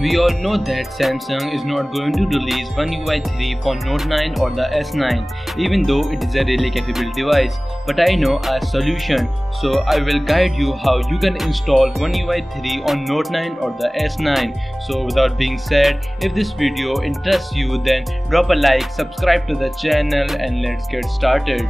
we all know that Samsung is not going to release One UI 3 for Note 9 or the S9 even though it is a really capable device. But I know a solution so I will guide you how you can install One UI 3 on Note 9 or the S9. So without being said, if this video interests you then drop a like, subscribe to the channel and let's get started.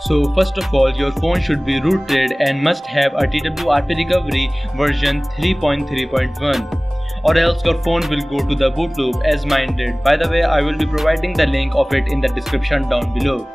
So first of all your phone should be rooted and must have a TWRP recovery version 3.3.1 or else your phone will go to the boot loop as mine did. By the way I will be providing the link of it in the description down below.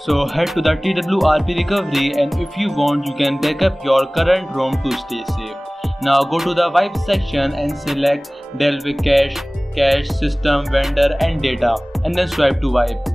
So head to the TWRP recovery and if you want you can backup your current ROM to stay safe. Now go to the wipe section and select with cache cache, system, vendor and data and then swipe to wipe.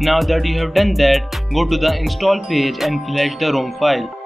Now that you have done that, go to the install page and flash the ROM file.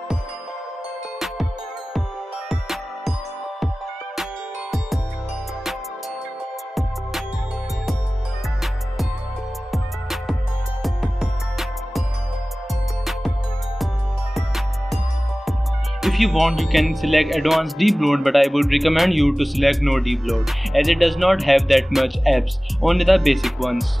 If you want you can select advanced debloat but I would recommend you to select no debloat as it does not have that much apps, only the basic ones.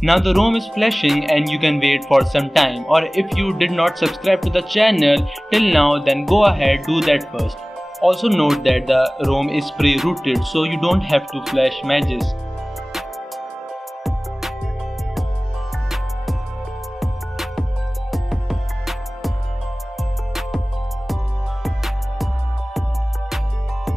Now the ROM is flashing and you can wait for some time or if you did not subscribe to the channel till now then go ahead do that first. Also note that the ROM is pre-rooted so you don't have to flash Magisk.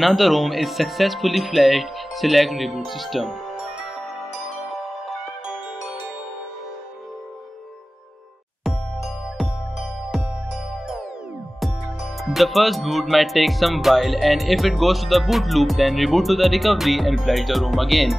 Now the ROM is successfully flashed, select reboot system. The first boot might take some while and if it goes to the boot loop then reboot to the recovery and flash the ROM again.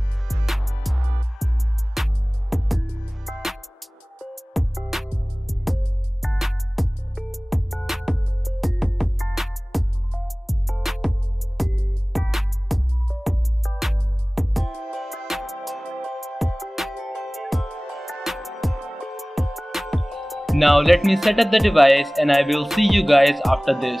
Now let me set up the device and I will see you guys after this.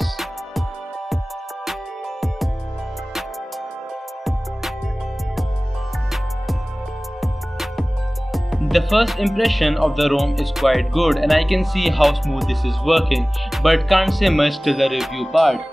The first impression of the ROM is quite good and I can see how smooth this is working but can't say much till the review part.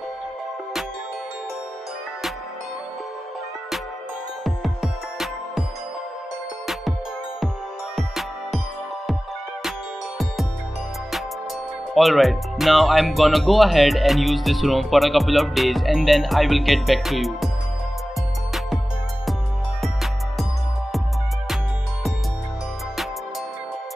Alright, now I'm gonna go ahead and use this ROM for a couple of days and then I will get back to you.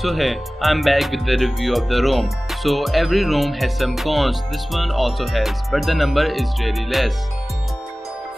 So hey, I'm back with the review of the ROM. So every ROM has some cons, this one also has, but the number is really less.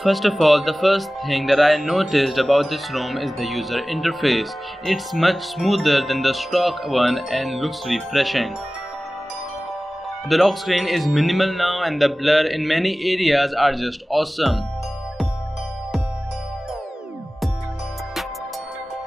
First of all, the first thing that I noticed about this ROM is the user interface. It's much smoother than the stock one and looks refreshing. The lock screen is minimal now and the blur in many areas are just awesome.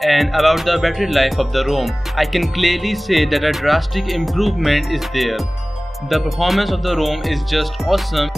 And about the battery life of the ROM, I can clearly say that a drastic improvement is there. The performance of the ROM is just awesome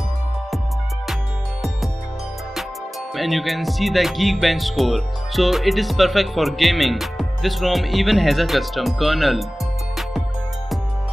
and you can see the Geekbench score. So it is perfect for gaming. This ROM even has a custom kernel.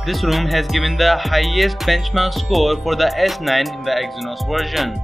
This ROM has given the highest benchmark score for the S9 in the Exynos version.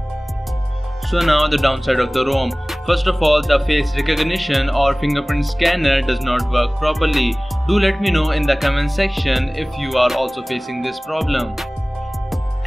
So now the downside of the ROM. First of all, the face recognition or fingerprint scanner does not work properly. Do let me know in the comment section if you are also facing this problem.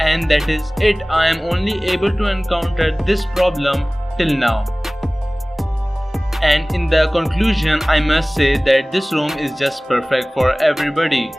And that is it. I am only able to encounter this problem till now. And in the conclusion, I must say that this ROM is just perfect for everybody.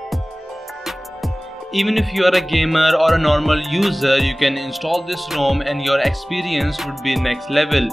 Even if you are a gamer or a normal user, you can install this ROM and your experience would be next level.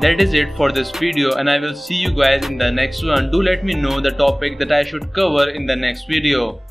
That is it for this video and I will see you guys in the next one. Do let me know the topic that I should cover in the next video.